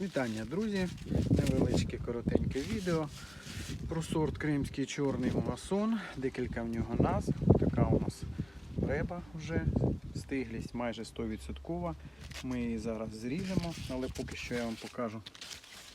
Вітання, друзі! Невеличке коротеньке відео про сорт кримський чорний масон. Декілька в нього назв. Така у нас реба вже стиглість майже 100%. Ми її зараз зріжемо, але поки що я вам покажу,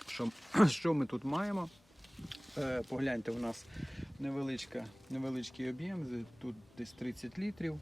що, що ми тут маємо. Е, погляньте, у нас невеличка, невеличкий об'єм, тут десь 30 літрів.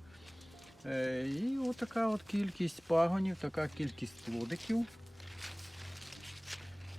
Е, і отака от кількість пагонів, така кількість плодиків.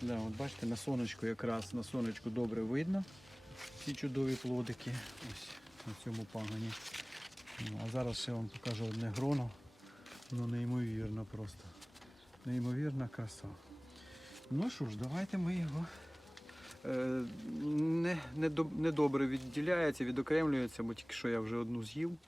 Да, от бачите, на сонечку якраз на сонечку добре видно ці чудові плодики. Ось на цьому пагоні. Ну, а зараз ще вам покажу одне гроно. Ну неймовірно просто. Неймовірна краса. Ну що ж, давайте ми його е, не, не, доб- не добре відділяється, відокремлюється, бо тільки що я вже одну з'їв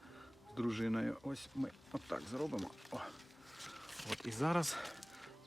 з дружиною. Ось ми отак зробимо. О. От і зараз,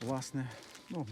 власне, ну,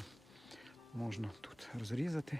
можна тут розрізати.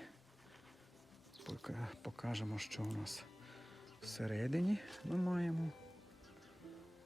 Покажемо, що у нас всередині ми маємо.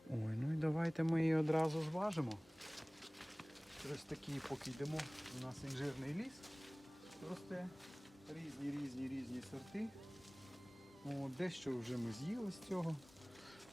Ой, ну і давайте ми її одразу зважимо. Ось такі, поки йдемо, у нас інжирний ліс росте. Різні, різні, різні сорти. О, дещо вже ми з'їли з цього.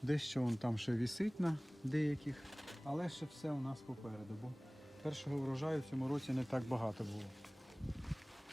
Дещо вон там ще вісить на деяких. Але ще все у нас попереду, бо першого врожаю в цьому році не так багато було.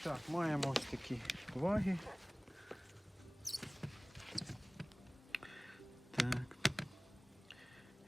Так, маємо ось такі ваги. Так.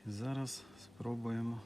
Зараз спробуємо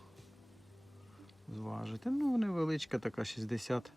зважити. Ну, невеличка така 60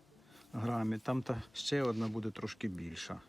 грамів. Там та ще одна буде трошки більша.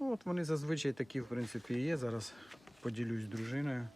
Ну, от вони зазвичай такі, в принципі, є. Зараз поділюсь з дружиною.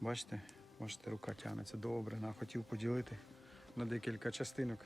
Бачите, бачите, рука тягнеться добре. На, хотів поділити на декілька частинок.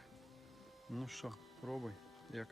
Ну що, пробуй, як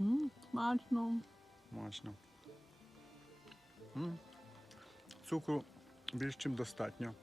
Mm, Смачно. смачно. Mm. Цукру більш чим достатньо.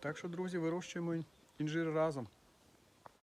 Так що, друзі, вирощуємо інжир разом.